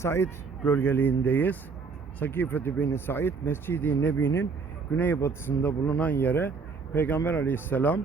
Said bölgeliğindeyiz. Sakifetü Beni Said Mescid-i Nebi'nin güneybatısında bulunan yere Peygamber Aleyhisselam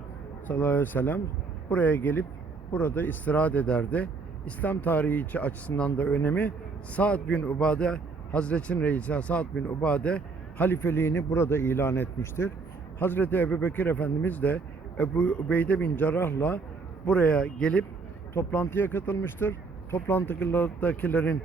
sallallahu aleyhi ve sellem buraya gelip burada istirahat ederdi. İslam tarihi açısından da önemi Sa'd bin Ubade Hazretin Reisi Sa'd bin Ubade halifeliğini burada ilan etmiştir. Hazreti Ebubekir Efendimiz de Ebu Ubeyde bin Cerrah'la buraya gelip toplantıya katılmıştır. Toplantıdakilerin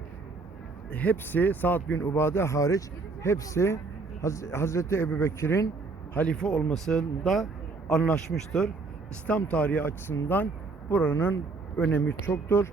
hepsi Sa'd bin Ubade hariç hepsi Haz- Hazreti Ebubekir'in halife olmasında anlaşmıştır. İslam tarihi açısından buranın önemi çoktur.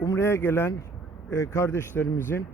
Umre'ye gelen e, kardeşlerimizin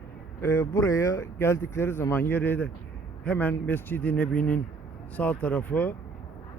e, buraya geldikleri zaman yere de hemen Mescid-i Nebi'nin sağ tarafı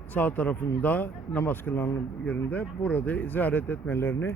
sağ tarafında namaz kılınan yerinde burada ziyaret etmelerini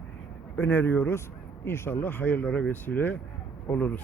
öneriyoruz. İnşallah hayırlara vesile oluruz.